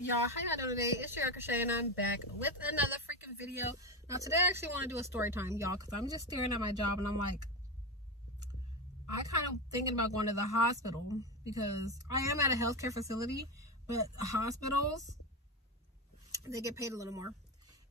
y'all how y'all doing today? It's Erica Shay and I'm back with another freaking video. Now today I actually want to do a story time y'all because I'm just staring at my job and I'm like I kind of thinking about going to the hospital because I am at a healthcare facility but hospitals they get paid a little more.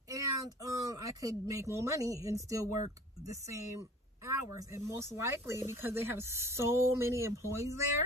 And um I could make more money and still work the same hours. And most likely because they have so many employees there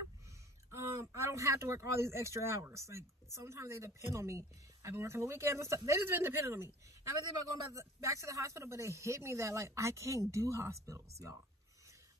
um, I don't have to work all these extra hours. Like sometimes they depend on me. I've been working the weekends and stuff. They just been dependent on me. I've been thinking about going back to, back to the hospital, but it hit me that like I can't do hospitals, y'all.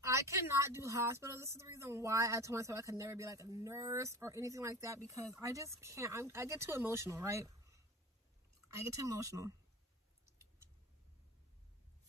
I cannot do hospitals. This is the reason why I told myself I could never be like a nurse or anything like that because I just can't. I'm, I get too emotional, right? I get too emotional.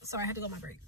Sorry, I had to go on my break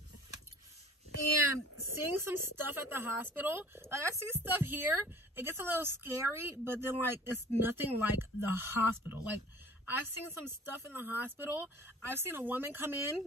and seeing some stuff at the hospital like i see stuff here it gets a little scary but then like it's nothing like the hospital. Like i've seen some stuff in the hospital. I've seen a woman come in.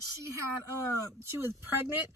She had uh she was pregnant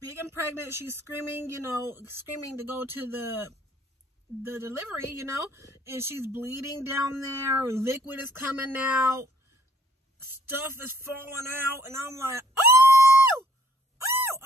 big and pregnant. She's screaming you know screaming to go to the the delivery you know and she's bleeding down there. Liquid is coming out. Stuff is falling out and i'm like oh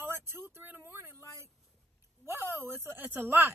all at two, three in the morning. Like, whoa, it's a, it's a lot.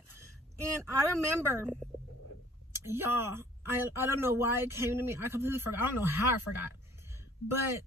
And I remember, y'all, I, I don't know why it came to me. I completely forgot. I don't know how I forgot. But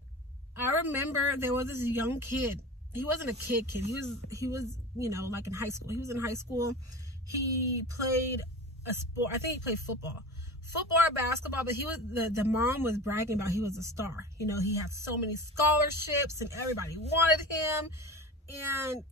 I remember there was this young kid. He wasn't a kid kid. He was, he was, you know, like in high school. He was in high school. He played a sport. I think he played football football or basketball, but he was the, the mom was bragging about he was a star. You know, he had so many scholarships and everybody wanted him and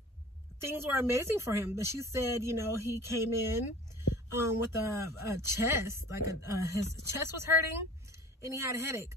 things were amazing for him. But she said, you know, he came in um, with a, a, chest, like a, his chest was hurting and he had a headache.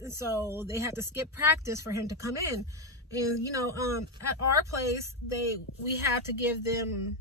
And so they had to skip practice for him to come in. And, you know, um, at our place, they we had to give them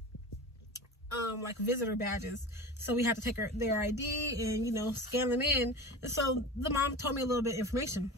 um, like visitor badges. So we had to take their ID and, you know, scan them in. And so the mom told me a little bit information.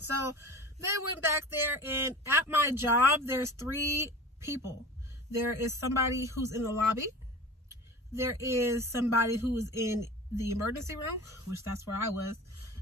So they went back there and at my job, there's three people. There is somebody who's in the lobby. There is somebody who's in the emergency room, which that's where I was.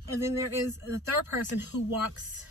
And then there is the third person who walks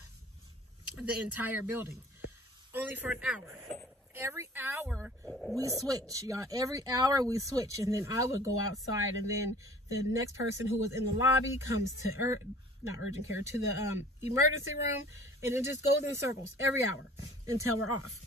the entire building only for an hour. Every hour we switch, y'all. Every hour we switch. And then I would go outside and then the next person who was in the lobby comes to er not urgent care, to the um, emergency room. And it just goes in circles every hour until we're off.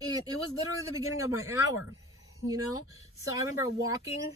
And it was literally the beginning of my hour, you know? So I remember walking.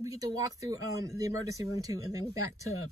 We get to walk through um, the emergency room too, and then back to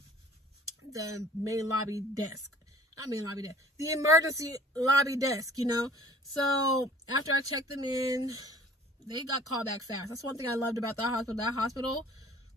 the main lobby desk. Not mean lobby desk. The emergency lobby desk, you know? So after I checked them in, they got called back fast. That's one thing I loved about that hospital. That hospital,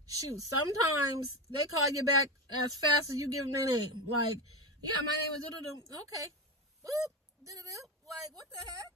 shoot, sometimes they call you back as fast as you give them their name. Like, yeah, my name is Okay. Doo Like, what the heck?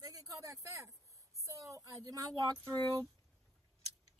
They get called back fast. So I did my walkthrough.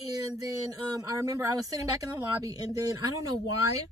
And then um, I remember I was sitting back in the lobby. And then I don't know why.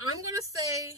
I'm to say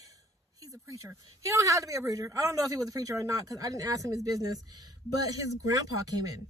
he's a preacher. He don't have to be a preacher. I don't know if he was a preacher or not because I didn't ask him his business. But his grandpa came in.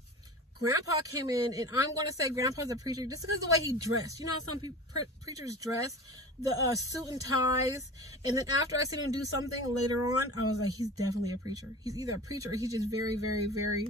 Grandpa came in and i'm going to say grandpa's a preacher just because the way he dressed. You know some pre preachers dress? The uh, suit and ties. And then after i seen him do something later on i was like he's definitely a preacher. He's either a preacher or he's just very very very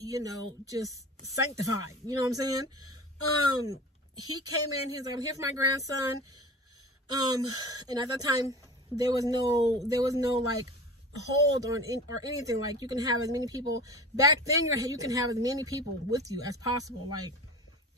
you know just sanctified. You know what i'm saying? Um he came in he's like i'm here for my grandson. Um and at that time there was no there was no like hold on or anything. Like you can have as many people back then you're you can have as many people with you as possible. Like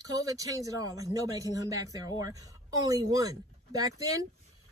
covid changed it all. Like nobody can come back there or only one. Back then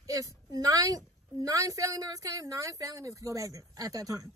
if nine nine family members came nine family members could go back there at that time.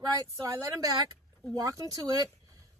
Right? So i let him back walked him to it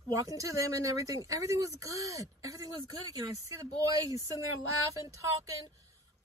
walked to them and everything. Everything was good. Everything was good again. I see the boy he's sitting there laughing talking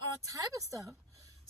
all type of stuff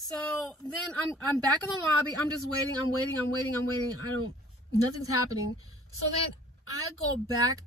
so then I'm I'm back in the lobby. I'm just waiting. I'm waiting. I'm waiting. I'm waiting. I don't nothing's happening. So then I go back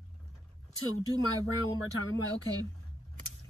to do my round one more time. I'm like, okay,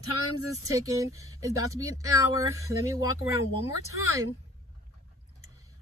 times is ticking. It's about to be an hour. Let me walk around one more time.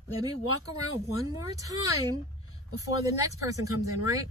Let me walk around one more time before the next person comes in, right?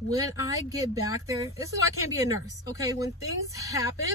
when I get back there, this is why I can't be a nurse, okay? When things happen,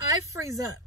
I freeze up.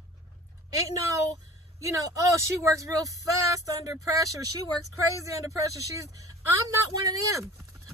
Ain't no, you know, oh, she works real fast under pressure. She works crazy under pressure. She's, I'm not one of them.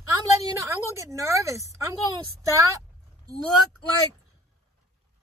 I'm letting you know, I'm going to get nervous. I'm going to stop, look like,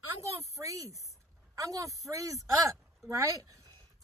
I'm going to freeze. I'm going to freeze up, right?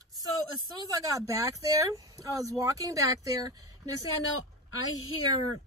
So as soon as I got back there, I was walking back there. Next thing I know, I hear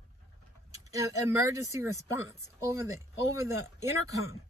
an emergency response over the over the intercom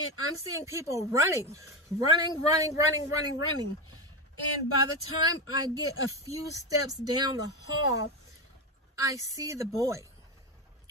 and i'm seeing people running running running running running running. And by the time i get a few steps down the hall i see the boy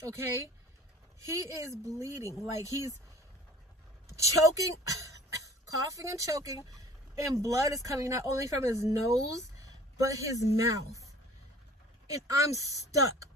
okay? He is bleeding like he's choking coughing and choking and blood is coming not only from his nose but his mouth. And i'm stuck.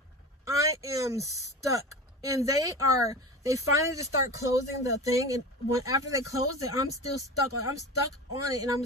I am stuck. And they are, they finally just start closing the thing. And when after they close it, I'm still stuck. Like I'm stuck on it. And I'm,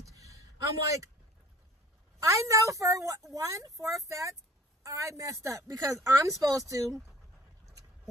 I'm like, I know for one, for a fact, I messed up because I'm supposed to,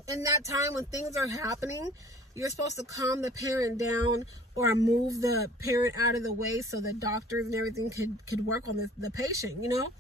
in that time when things are happening, you're supposed to calm the parent down or move the parent out of the way so the doctors and everything could, could work on the, the patient, you know?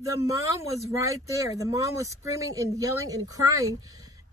the mom was right there. The mom was screaming and yelling and crying.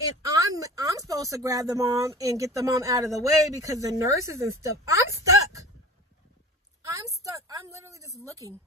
And I'm I'm supposed to grab the mom and get the mom out of the way because the nurses and stuff. I'm stuck. I'm stuck. I'm literally just looking.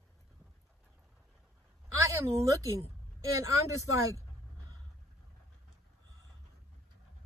I am looking and I'm just like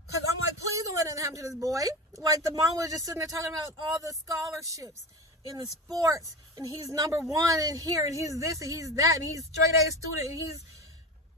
Cause I'm like, please don't let anything happen to this boy. Like the mom was just sitting there talking about all the scholarships in the sports and he's number one in here and he's this and he's that and he's straight A student and he's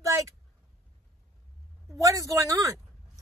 like what is going on?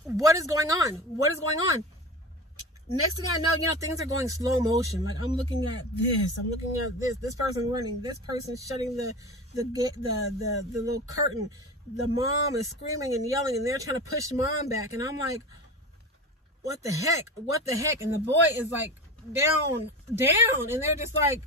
What is going on? What is going on? Next thing I know, you know, things are going slow motion. Like I'm looking at this, I'm looking at this, this person running, this person shutting the the the the, the little curtain. The mom is screaming and yelling and they're trying to push mom back. And I'm like, what the heck? What the heck? And the boy is like down, down. And they're just like,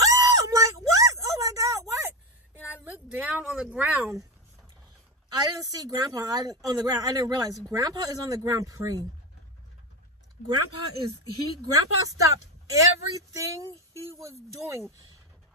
oh, I'm like, what? Oh my God, what? And I look down on the ground. I didn't see grandpa on the ground. I didn't realize grandpa is on the ground praying. Grandpa is, he, grandpa stopped everything he was doing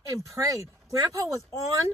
and prayed. Grandpa was on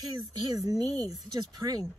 his, his knees just praying.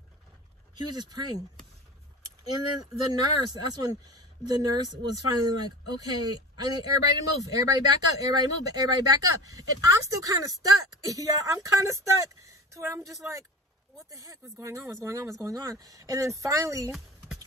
He was just praying. And then the nurse, that's when the nurse was finally like, okay, I need everybody to move. Everybody back up. Everybody move. Everybody back up. And I'm still kind of stuck. Y'all, I'm kind of stuck to where I'm just like, what the heck was going on? What's going on? What's going on? And then finally,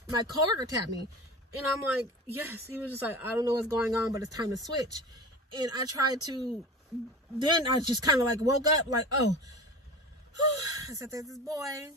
my coworker tapped me. And I'm like, yes. He was just like, I don't know what's going on, but it's time to switch. And I tried to, then I just kind of like woke up like, oh, I said, there's this boy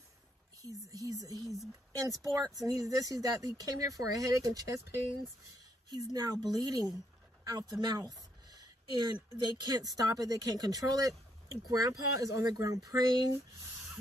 he's he's he's in sports and he's this, he's that. He came here for a headache and chest pains. He's now bleeding out the mouth. And they can't stop it, they can't control it. Grandpa is on the ground praying.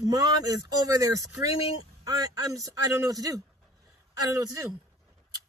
Mom is over there screaming. I, I'm I don't know what to do. I don't know what to do.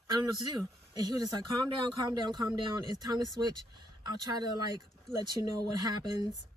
I don't know what to do. And he was just like, calm down, calm down, calm down. It's time to switch. I'll try to like let you know what happens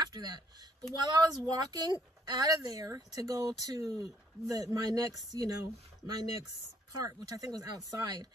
after that. But while I was walking out of there to go to the my next, you know, my next part, which I think was outside.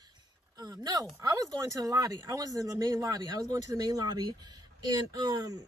Um, no, I was going to the lobby. I was in the main lobby. I was going to the main lobby, and um,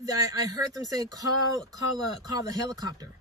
that I heard them say call call a call the helicopter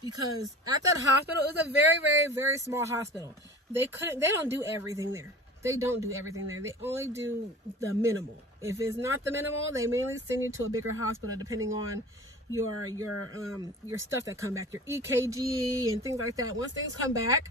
because at that hospital it was a very very very small hospital. They couldn't. They don't do everything there. They don't do everything there. They only do the minimal. If it's not the minimal, they mainly send you to a bigger hospital depending on your your um your stuff that come back, your EKG and things like that. Once things come back,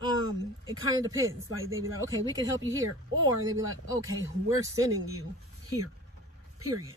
um, it kind of depends. Like they'd be like, okay, we can help you here, or they'd be like, okay, we're sending you here. Period.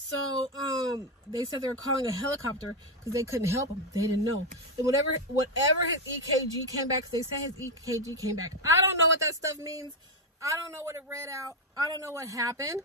So um, they said they were calling a helicopter because they couldn't help him. They didn't know. And whatever whatever his EKG came back, they said his EKG came back. I don't know what that stuff means. I don't know what it read out. I don't know what happened,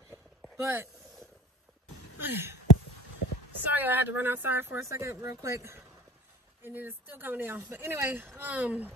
but. sorry I had to run outside for a second real quick. And it is still coming down. But anyway, um,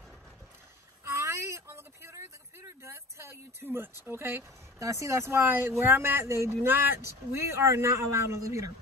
I, on the computer, the computer does tell you too much, okay? Now, see, that's why where I'm at, they do not, we are not allowed on the computer.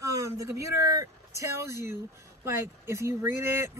Um, the computer tells you, like, if you read it,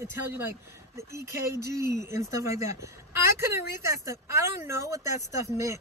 it tells you, like, the EKG and stuff like that. I couldn't read that stuff. I don't know what that stuff meant,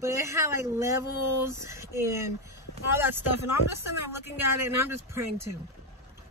but it had like levels and all that stuff. And I'm just sitting there looking at it and I'm just praying too.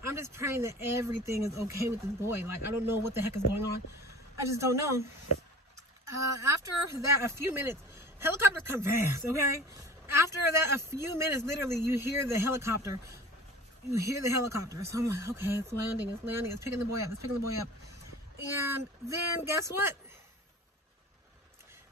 I'm just praying that everything is okay with this boy. Like, I don't know what the heck is going on. I just don't know. Uh, after that, a few minutes, helicopters come fast, okay? After that, a few minutes, literally, you hear the helicopter. You hear the helicopter. So I'm like, okay, it's landing, it's landing, it's picking the boy up, it's picking the boy up. And then guess what?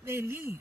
They leave.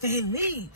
They leave.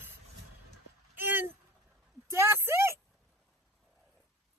And that's it.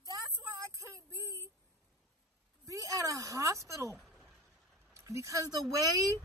That's why I can't be be at a hospital. Because the way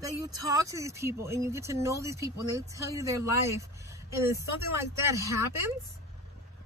that you talk to these people and you get to know these people and they tell you their life and then something like that happens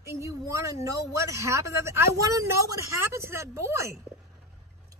and you want to know what happened I want to know what happened to that boy.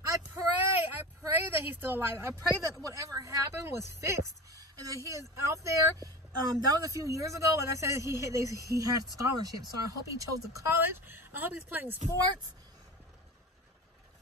I pray, I pray that he's still alive. I pray that whatever happened was fixed and that he is out there um, that was a few years ago. Like I said, he hit, they, he had scholarships, so I hope he chose a college. I hope he's playing sports.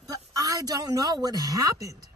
But I don't know what happened.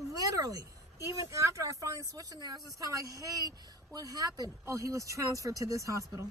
Literally, even after I finally switched in there, I was just kind of like, "Hey, what happened?" Oh, he was transferred to this hospital.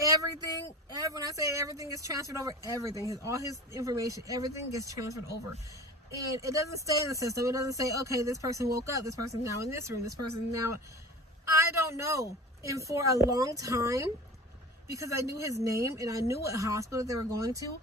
Everything, every, when I say everything gets transferred over, everything, his, all his information, everything gets transferred over and it doesn't stay in the system. It doesn't say, okay, this person woke up, this person's now in this room, this person now. I don't know. And for a long time, because I knew his name and I knew what hospital they were going to,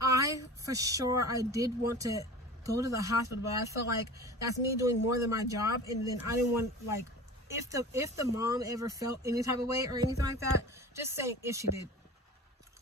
I for sure I did want to go to the hospital, but I felt like that's me doing more than my job, and then I didn't want like if the if the mom ever felt any type of way or anything like that, just saying if she did,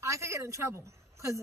I could get in trouble because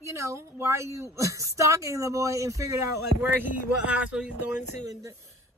you know, why are you stalking the boy and figured out like where he, what hospital he's going to. And,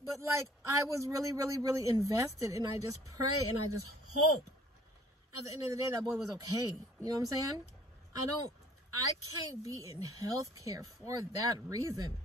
but like, I was really, really, really invested and I just pray and I just hope at the end of the day that boy was okay. You know what I'm saying? I don't, I can't be in healthcare for that reason.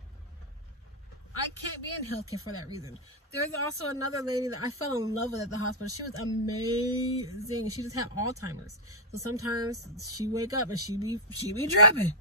I can't be in healthcare for that reason. There's also another lady that I fell in love with at the hospital. She was amazing. She just had Alzheimer's. So sometimes she wake up and she be she be tripping.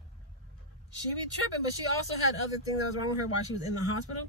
She be tripping, but she also had other things that was wrong with her while she was in the hospital.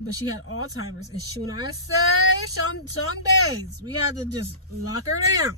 But she had Alzheimer's. And she, when I say some some days, we had to just lock her down.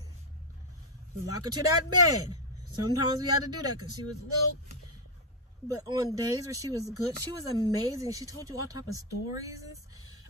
Lock her to that bed. Sometimes we had to do that because she was little but on days where she was good, she was amazing. She told you all type of stories and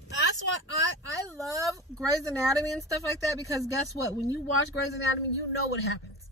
that's why I, I love Grey's Anatomy and stuff like that because guess what? When you watch Grey's Anatomy, you know what happens.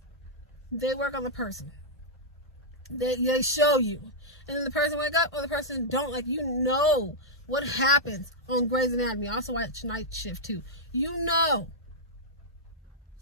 They work on the person. They, they show you. And then the person wake up or the person don't. Like, you know what happens on Grey's Anatomy. I also watch Night Shift too. You know.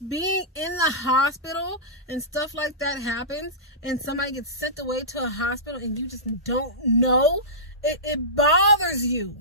Being in the hospital and stuff like that happens and somebody gets sent away to a hospital and you just don't know, it, it bothers you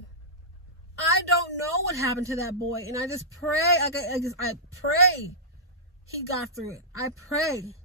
I don't know what happened to that boy. And I just pray, I, I, just, I pray he got through it. I pray.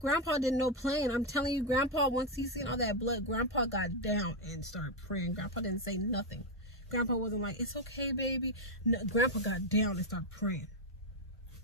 Grandpa didn't know playing. I'm telling you, Grandpa, once he seen all that blood, Grandpa got down and started praying. Grandpa didn't say nothing. Grandpa wasn't like, it's okay, baby. No, Grandpa got down and started praying.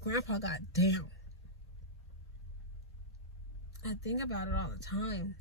Grandpa got down. I think about it all the time.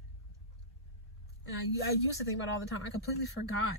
And I, I used to think about it all the time. I completely forgot.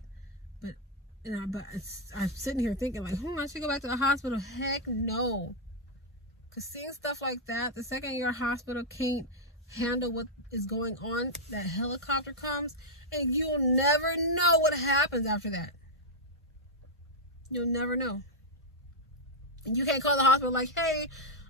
And I, but I'm sitting here thinking like, hmm, I should go back to the hospital. Heck no. Because seeing stuff like that, the second your hospital can't handle what is going on, that helicopter comes, and you'll never know what happens after that. You'll never know. You can't call the hospital like, hey,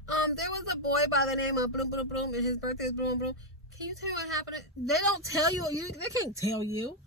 um, there was a boy by the name of Bloom Bloom Bloom, and his birthday is Bloom Bloom. Can you tell me what happened? They don't tell you. You they can't tell you.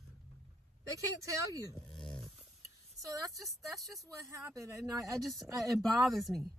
They can't tell you. So that's just that's just what happened. And i, I just I, it bothers me.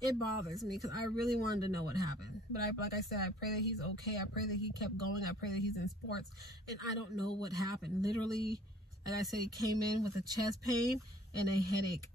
It bothers me because i really wanted to know what happened. But i like i said i pray that he's okay. I pray that he kept going. I pray that he's in sports. And i don't know what happened. Literally like i said he came in with a chest pain and a headache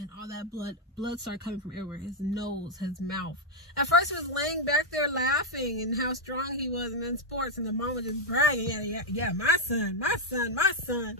and all that blood blood started coming from everywhere his nose his mouth at first he was laying back there laughing and how strong he was and in sports and the mom was just bragging yeah yeah yeah my son my son my son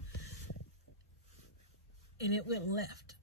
and it went left.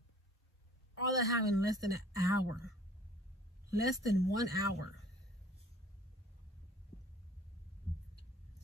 all that happened in less than an hour. Less than one hour.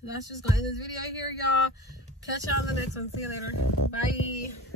So that's just going to end this video here, y'all. Catch y'all in the next one. See you later. Bye.